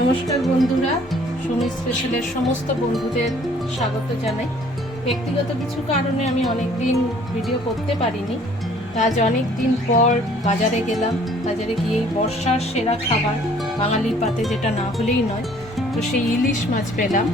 নমস্কার বন্ধুরা, সুমি স্পেশালের সমস্ত বন্ধুদের স্বাগত জানাই। ব্যক্তিগত কিছু কারণে আমি অনেক দিন ভিডিও করতে পারিনি। আজ অনেক দিন পর বাজারে গেলাম। বাজারে গিয়েই বর্ষার সেরা খাবার, বাঙালির পাতে যেটা না হলেই নয়, তো সেই ইলিশ মাছ পেলাম।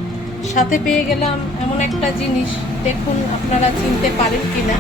সাথে পেয়ে গেলাম এমন একটা জিনিস, দেখুন আপনারা চিনতে পারেন কি না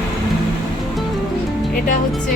এটা হচ্ছে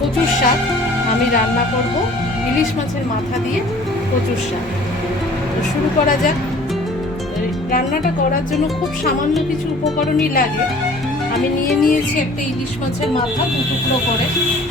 কচুর শাক। আমি রান্না করব ইলিশ মাছের মাথা দিয়ে। কচুর শাক তো শুরু করা যাক। রান্নাটা করার জন্য খুব সামান্য কিছু উপকরণই লাগে। আমি নিয়ে নিয়েছি একটা ইলিশ মাছের মাথা, দু টুকরো করে।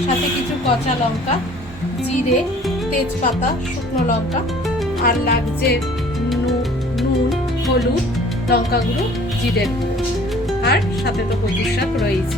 সাথে কিছু কাঁচা লঙ্কা, জিরে, তেজপাতা, শুকনো লঙ্কা, আর লাগছে নুন, হলুদ, লঙ্কা গুঁড়ো জিরের গুঁড়ো। আর সাথে তো কচুর শাক রয়েছে।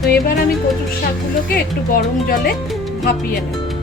তো এবার আমি কচুর শাকগুলোকে একটু গরম জলে ভাপিয়ে নেব।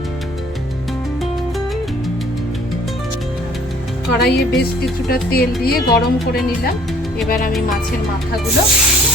কড়াইয়ে বেশ কিছুটা তেল দিয়ে গরম করে নিলাম। এবার আমি মাছের মাথাগুলো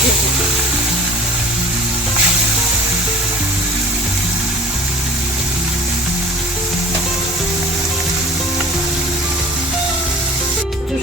ভেজে।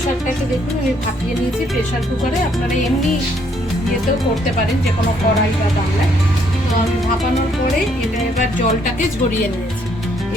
শাকটাকে দেখুন, আমি ভাপিয়ে নিয়েছি। প্রেশার কুকারে আপনারা এমনি ইয়েতেও করতে পারেন, যে কোনো কড়াই বা গামলায় তো ভাপানোর পরে এটা এবার জলটাকে ঝরিয়ে নিয়েছি।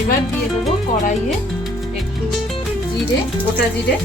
এবার দিয়ে দেবো কড়াইয়ে জিরে, গোটা জিরে,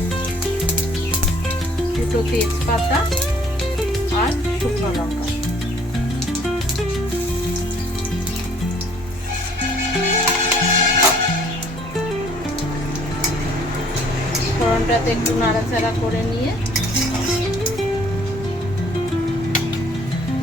দুটো তেজপাতা আর শুকনো লঙ্কা। ফোড়নটাতে একটু নাড়াচাড়া করে নিয়ে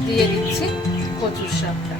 দিয়ে দিচ্ছি কচুর শাকটা।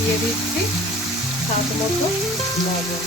দিয়ে দিচ্ছি স্বাদ মতো লবণ।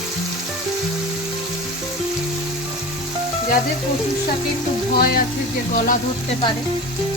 যাদের কচুর শাকে একটু ভয় আছে যে গলা ধরতে পারে,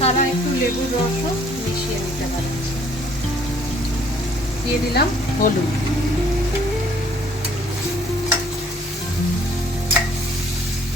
তারা একটু লেবুর রসও মিশিয়ে নিতে পারে। দিয়ে দিলাম হলুদ।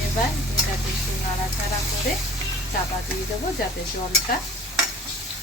এবার নাড়াচাড়া করে চাপা দিয়ে দেবো যাতে জলটা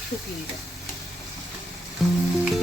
শুকিয়ে যায়।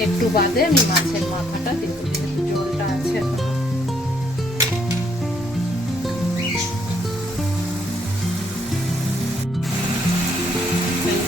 একটু বাদে আমি মাছের মাথাটা দিতে জলটা আছে।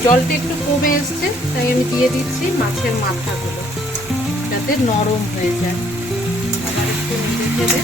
জলটা একটু কমে এসছে, তাই আমি দিয়ে দিচ্ছি মাছের মাথাগুলো, যাতে নরম হয়ে যায়। আবার একটু মিশে চেড়ে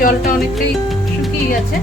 জলটা অনেকটাই শুকিয়ে গেছে।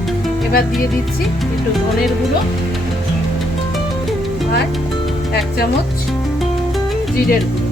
এবার দিয়ে দিচ্ছি একটু ধনের গুঁড়ো আর এক চামচ জিরের গুঁড়ো।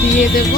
দিয়ে দেব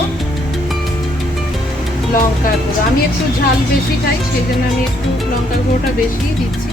লঙ্কার গুঁড়ো। আমি একটু ঝাল বেশি খাই, সেই জন্য আমি একটু লঙ্কার গুঁড়োটা বেশিই দিচ্ছি।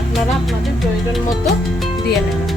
আপনারা আপনাদের প্রয়োজন মতো দিয়ে নেবেন।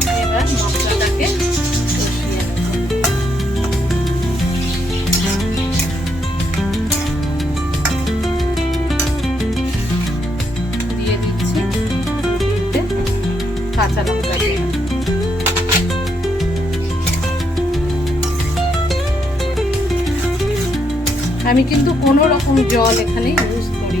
আমি কিন্তু কোনো রকম জল এখানে ইউজ করি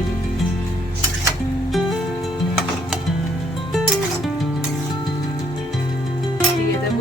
দেব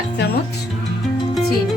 এক চামচ চিনি।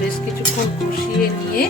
বেশ কিছুক্ষণ কষিয়ে নিয়ে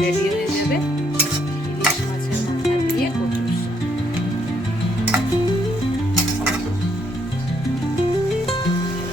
রেডি হয়ে যাবে।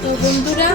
তো বন্ধুরা,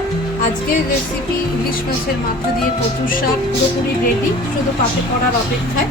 আজকের রেসিপি ইলিশ মাছের মাথা দিয়ে কচুর শাক পুরোপুরি রেডি শুধু পাতে করার অপেক্ষায়।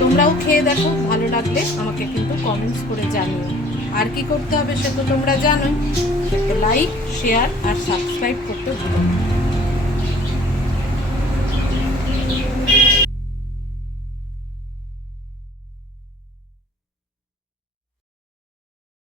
তোমরাও খেয়ে দেখো, ভালো লাগলে আমাকে কিন্তু কমেন্টস করে জানিও। আর কি করতে হবে সে তো তোমরা জানোই। লাইক শেয়ার আর সাবস্ক্রাইব করতে ভুলো না।